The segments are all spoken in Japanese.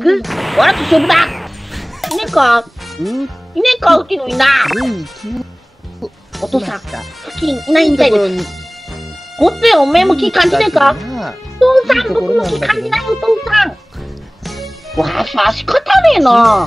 くわらと勝負だ。いねえか？いねえか？うちのいん。なお父さん先にいないみたいです。ごっておめえも気感じねえか？お父さん僕も気感じないお父さん。わしは仕方ねえな。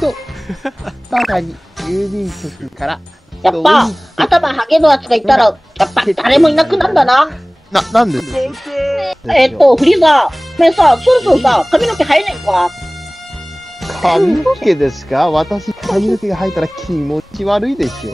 さらに郵便局から。やっぱ頭ハゲのやつがいたらやっぱ誰もいなくなるんだな。な、なんで？えっと、フリーザー、めさ、そろそろさ、髪の毛生えないか？髪の毛ですか？私、髪の毛が生えたら気持ち悪いでしょ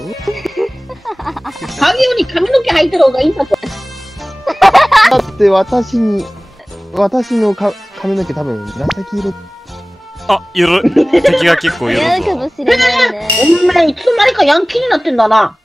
影より髪の毛生えてる方がいいんだぞだって私に、私のか髪の毛多分紫色。あ、いる。敵が結構いる嫌かぞ。もしれないね。お前いつの間にかヤンキーになってんだな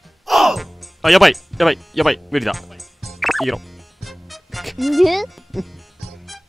あ、やばい、やばい、やばい、無理だ。逃げろ。ね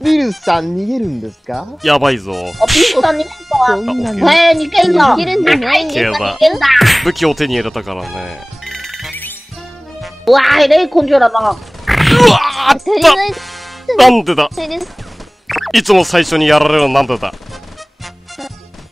ビルさん逃げるんですか？やばいぞ。あピンクさんにかそんなに。あえー、逃げんぞ逃げるんだ逃。げんだ武器を手に入れたからね。うわー、えれい根性だな。うわー当たり前なんでだ？いつも最初にやられるのなんでだ？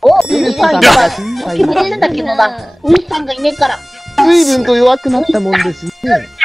お、ビルウルさんさんがが心配気持ちだけどな。ウルさんがいねえから。随分と弱くなったもんですね。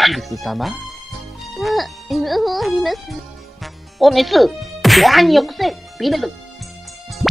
ビルス様。MO あります。お、熱。ご飯によくせ。ビレル。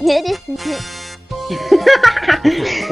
嫌ですね。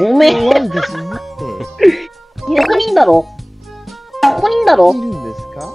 おめえ、弱いですね。ここにいんだろ？ここにいんだろ？いるんですか？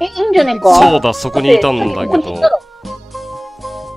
え、いいんじゃねえか？そうだ、そこにいたんだけど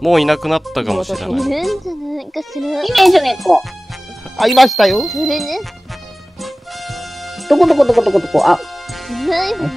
もういなくなったかもしれいない。るんじゃないかしら。いねえじゃねえか。会いましたよ。それね、どこどこどこどこどこ？あ、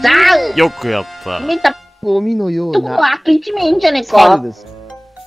ない。よくやった。見たゴミのようなはあと一名いいんじゃねえか？猿です。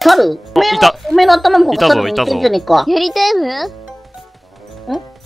猿？おめえのいた、おめえの頭の方いたぞが猿に似てんじゃねえか？やりたいわ。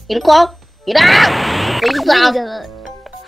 いるか？いらーいるぞ。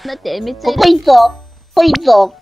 待って、めっちゃいるここ。いいぞここいいぞ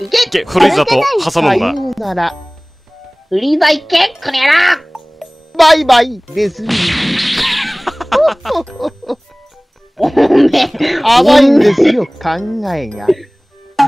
いけいけ、フリーザと挟さよむんだ。うなら、フリーザいけこの野郎バイバイです。おめえ、甘いんですよ、考えが。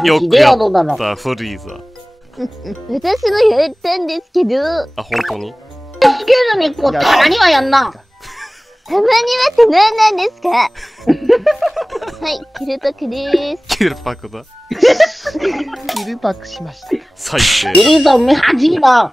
よくやった、フリーザ。私もやったんですけど、あ、本当に？すげえじゃねえか。たまにはやんな。たまにはって何なんですか？はい、キルパクです。キルパクだ？キルパクしました。最フ低。リーザおめえ恥いな。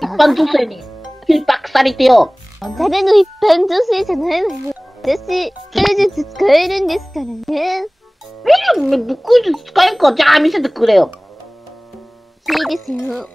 一般女性に、フィーバックされてよ。ただの一般女性じゃないわよ。私、技術使えるんですからね。え、おめえ、ブックイズ使えんか。じゃあ見せてくれよ。いいですよ。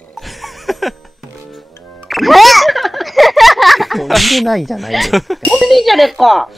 とんでないじゃないですか。これでいいじゃねえか。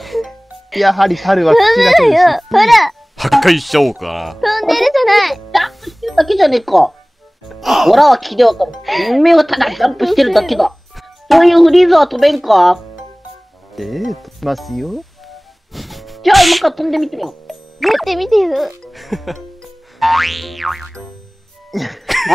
やはり猿は口だけです。ほら破壊しちゃおうか飛んでるじゃないジャンプしてるだけじゃねえか。オラは切れようと。おめえはただジャンプしてるだけだ。そういうフリーザは飛べんか？ええ飛びますよ。じゃあ今から飛んでみてよ。やってみてよ。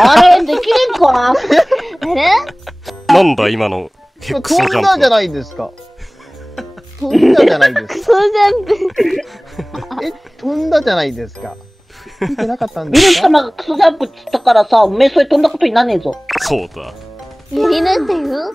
あれ、できれんかあらな。なんだ、今のヘックスジャンプ飛んだじゃ。ないですか。飛んだじゃないですか。クソジャンプ。え、飛んだじゃないですか。見てなかったんですか？様がクソジャンプっつったからさ、おめえそれ飛んだことになんねえぞ。そうだ。やりましたよ。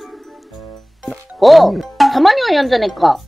おう、たまにはやんじゃねえか。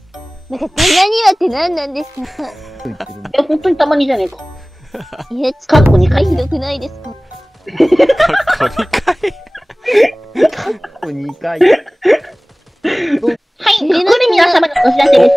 なんかたまにはって何なんですか？本当にたまにじゃねえか。いや、ちかっこ2回ひどくないですか？神回？これ2回。はい、ここで皆様にお知らせです。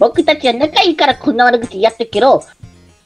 僕たちは仲いいからこんな悪口やってるけど、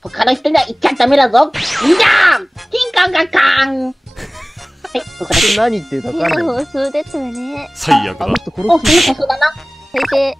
他の人には言っちゃダメだぞ。いいじゃんキンカンガカーンはい、ここだけ。何言ってるか分かん変なない。放送だったわね。最悪だあの。人お、いい殺す放送だな。最低。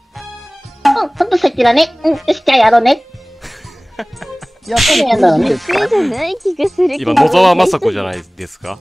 うん、ほんと最低だね。うん、よし、じゃあやろうね。やっぱり殺すんですかそうじゃない気がするけど。今、野沢雅子じゃないですかうわ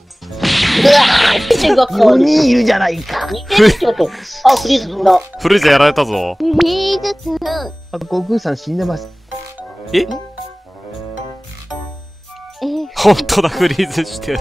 ぁ、中学校4に。人いるじゃないか。あ、フリーズ飛んだ。フリーザやられたぞ。フリーズ悟空さん死んでます。え？ー、本当だ、フリーズしてる。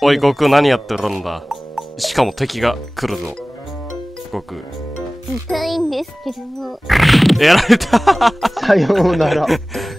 おい、悟空何やってるんだ？しかも敵が来るぞ。悟空。見たいんですけど。やられたさようなら。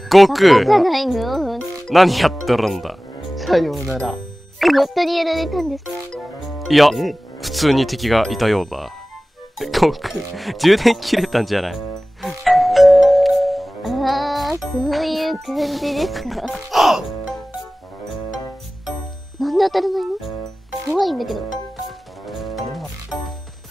悟バカじゃ空ないの？何やってるんだ？さようなら。え、本当にやられたんですか？いや、え？普通に敵がいたようだ。こ充電切れたんじゃない？あー、そういう感じですか。なんで当たらないの？怖いんだけど。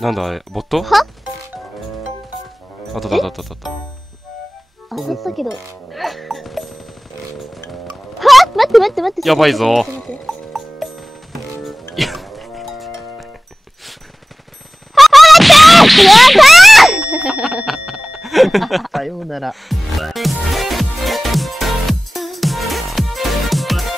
なんだあれ、ボット？は？あったあったあったあった。当たったけど。は？待って待って待って。やばいぞ待って待ってさようなら。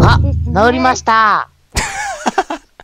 あ、治りました。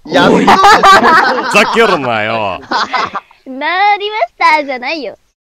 やめろざけるなよ。なりましたじゃないよ。